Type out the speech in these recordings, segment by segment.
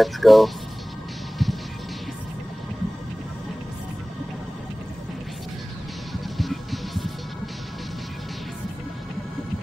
Let's go.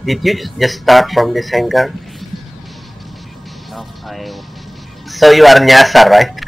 Did you just start from this hangar? No, I So you are Nyasar, right?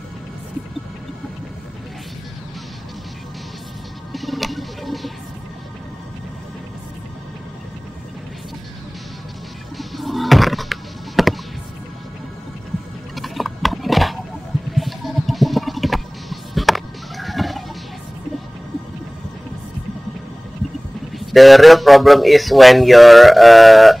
The real problem is when your uh,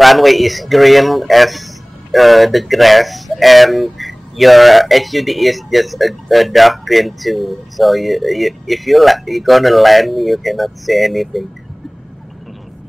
runway is green as uh, the grass and your HUD is just a, a dark green too. So you, you if you la- you gonna land, you cannot see anything.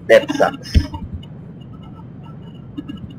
That sucks.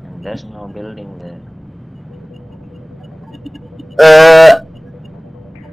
and there's no building there. Uh,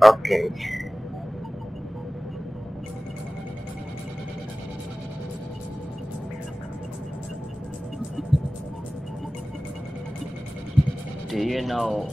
okay. Do you know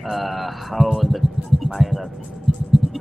uh, how the pilot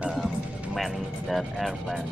um, manned that airplane?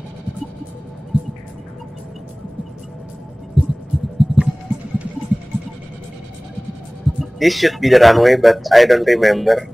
This should be the runway, but I don't remember.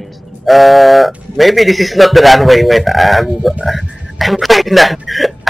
Uh, maybe this is not the runway. Wait, I'm I'm going not.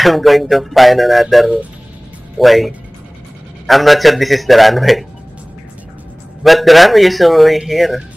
I'm going to find another way. I'm not sure this is the runway. But the runway is already here.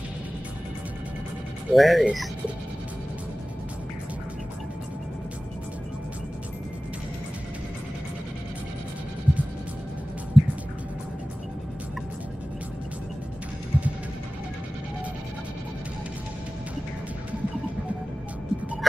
Where is? it?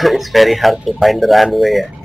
it's very hard to find the runway.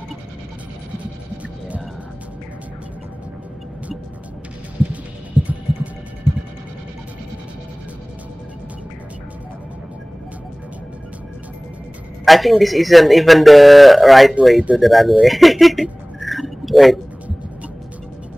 I think this isn't even the right way to the runway. Wait.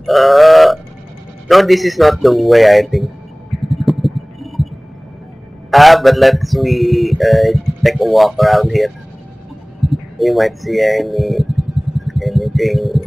Uh, no, this is not the way. I think. Ah, but let's we uh, take a walk around here. We might see any anything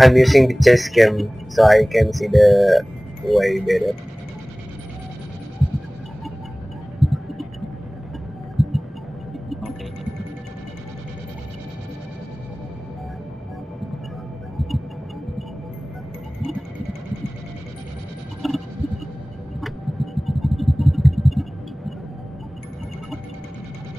I'm using the chase cam so I can see the way better.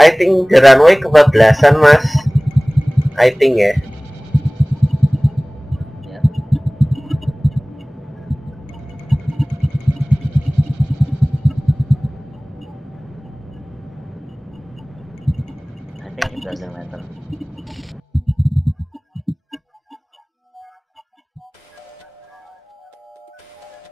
I think the runway kebablasan mas. I think ya.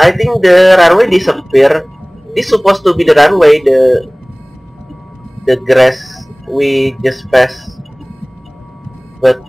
I think the runway disappear. This supposed to be the runway. The the grass we just passed, but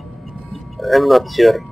I'm not sure.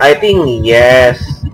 I think yes.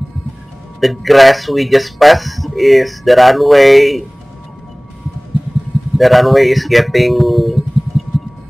The grass we just passed is the runway the runway is getting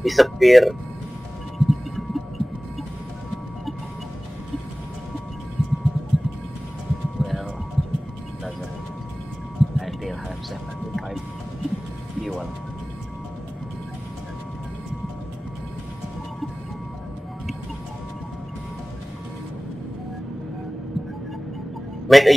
disappear.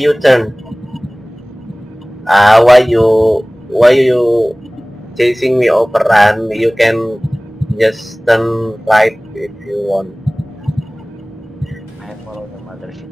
Make a U-turn. Ah, why you why you chasing me overrun? You can just turn right if you want. I follow the mothership.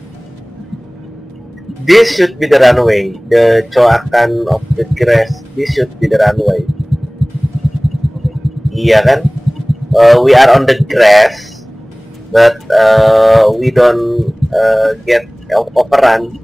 This should be the runway. The coakan of the grass. This should be the runway. Iya kan? Uh, we are on the grass, but uh, we don't uh, get o- overrun.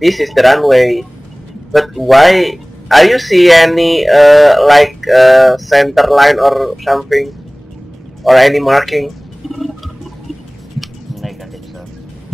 This is the runway. But why? Are you see any uh, like uh, center line or something, or any marking? Negative, sir.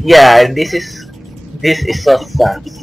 Yeah, this is this is so sucks.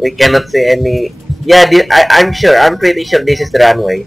We cannot see any. Yeah, thi- I, I'm sure. I'm pretty sure this is the runway.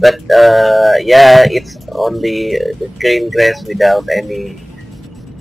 But uh, yeah, it's on the, the green grass without any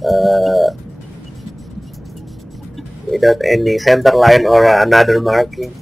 uh, without any center line or another marking.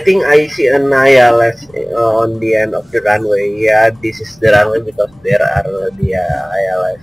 Think I see an ILS uh, on the end of the runway. Yeah, this is the runway because there are the uh, ILS.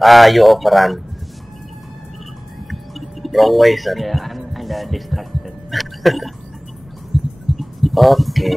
Ah, you overrun. Wrong way, sir. Yeah, I'm kinda distracted. Okay.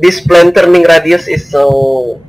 This plane turning radius is so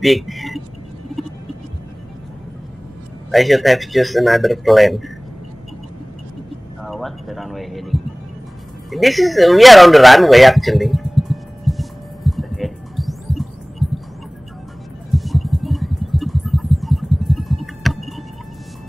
big. I should have choose another plane. Uh, what's the runway heading? This is we are on the runway actually. Okay.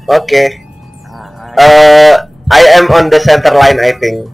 Okay. Ah, Uh, I am on the center line, I think.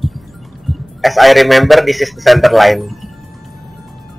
As I remember, this is the center line.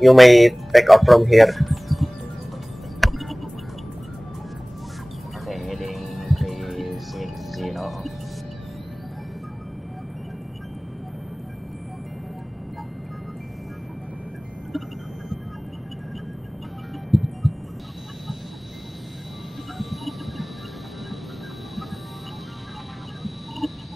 You may take off from here.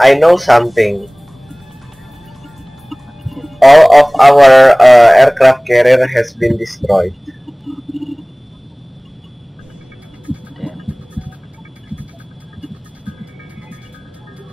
I know something. All of our uh, aircraft carrier has been destroyed.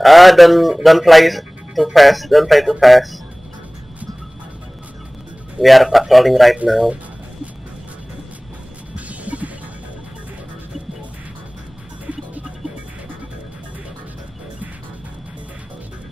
Ah, don't don't fly too fast. Don't fly too fast. We are patrolling right now.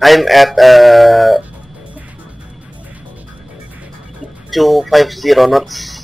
I'm at uh 250 knots.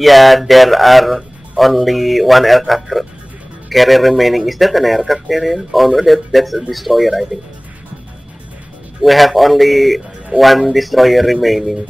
Yeah, there are only one aircraft carrier remaining. Is that an aircraft carrier? Oh no, that that's a destroyer, I think. We have only one destroyer remaining.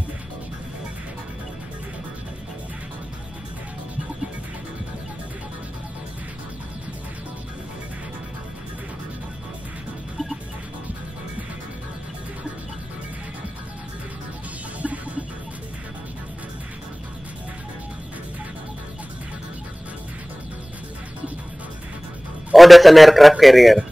Modern Aircraft Carrier.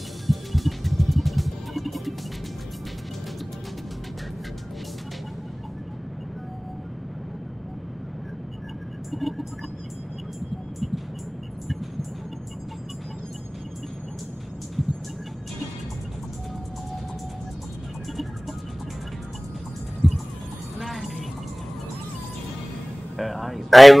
I'm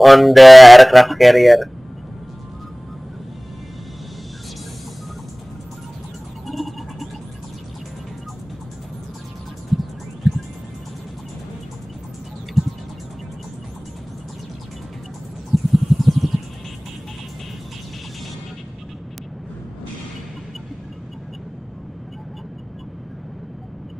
on the aircraft carrier.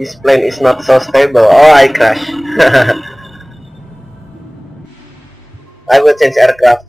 This plane is not so stable. Oh, I crash. I will change aircraft.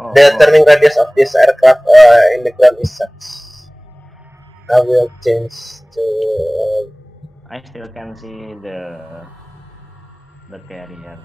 Oh, The oh. turning radius of this aircraft uh, in the ground is such. I will change to. I still can see the the carrier.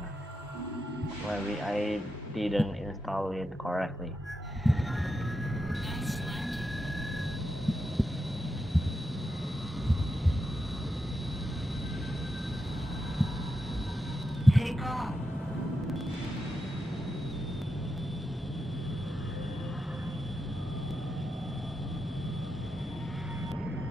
Maybe I didn't install it correctly.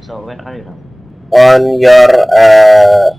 So where are you now? on your uh,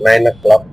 9 o'clock.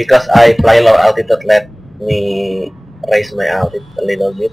Because I fly low altitude, let me raise my altitude a little bit.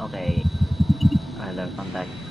Okay. I Radar contact.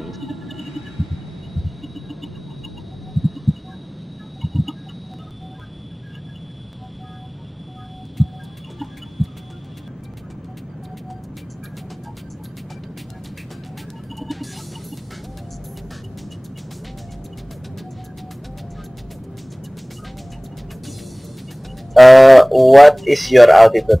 Uh, what is your altitude?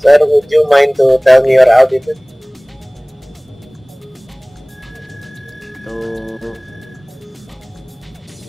Sir, would you mind to tell me your altitude? Two,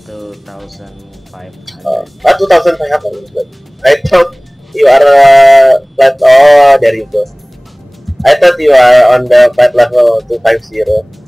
two thousand five hundred. Uh, two thousand five hundred. I thought you are uh, flight. Oh, there you go. I thought you are on the flight level 250.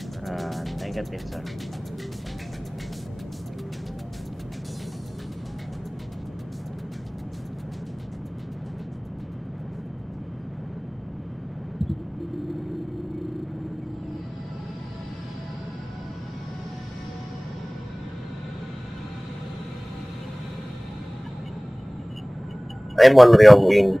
I'm on real wing.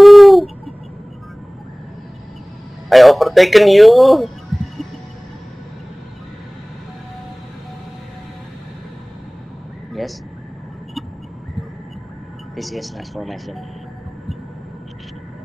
Woo! I overtaken you. Yes. This is transformation.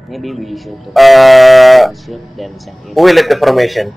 Maybe we should Uh, shoot then send it. who will lead the formation?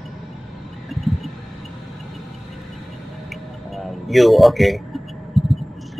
Um, You, okay.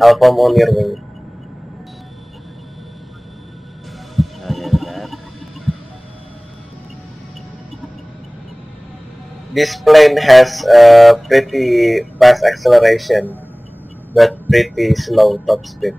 I'll form on your wing. This plane has a pretty fast acceleration, but pretty slow top speed.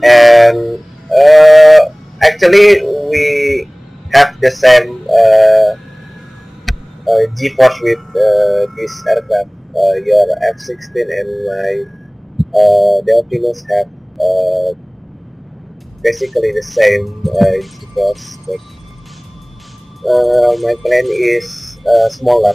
And uh, actually, we have the same uh, uh, G-force with uh, this aircraft. Uh, your F-16 and my uh, Delphinos have basically the same G-force, uh, my plane is uh, smaller.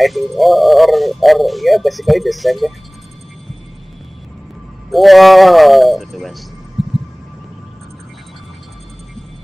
I think, or, or, or yeah, basically the same. yeah. Wow, To the west.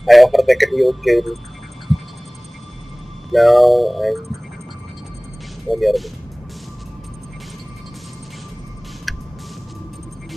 I overtaken you again. Now I'm on your way.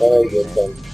Oh, you done.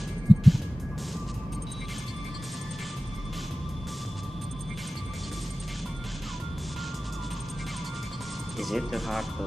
Is it too hard to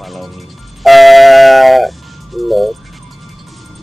follow me? Uh, no,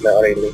not really.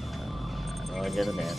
Uh, Roger that.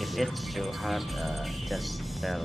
If it's too hard, uh, just tell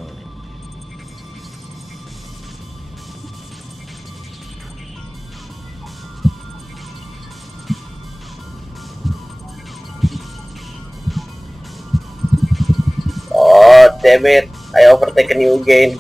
damn it! I overtaken you again.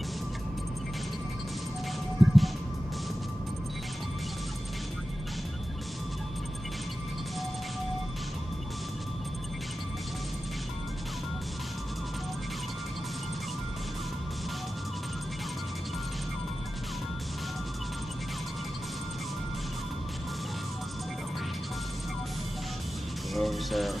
Closer,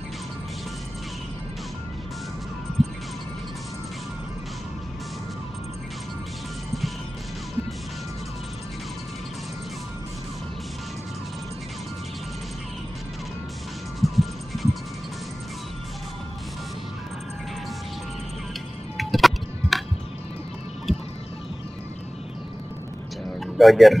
Roger.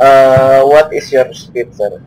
Uh, what is your speed, sir?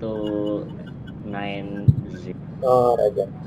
To nine zero. Oh, Roger.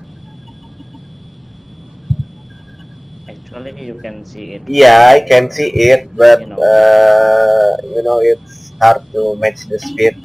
Actually, you can see it. Yeah, I can see it, but You know. uh, you know it's hard to match the speed.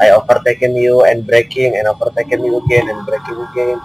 I overtaken you and braking, and overtaken you again and braking again.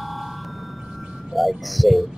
Like so.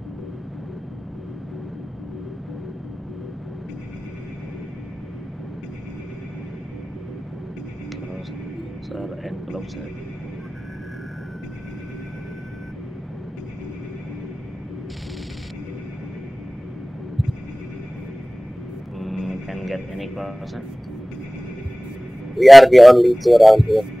We are the only two around here.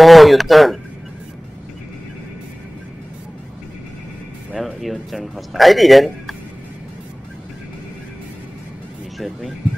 Oh, you turn. Well, you turn hostile. I didn't. You shoot me.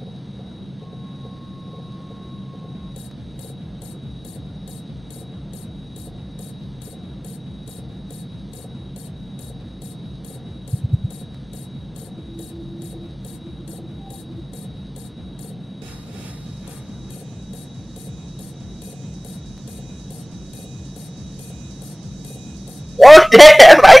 damn! I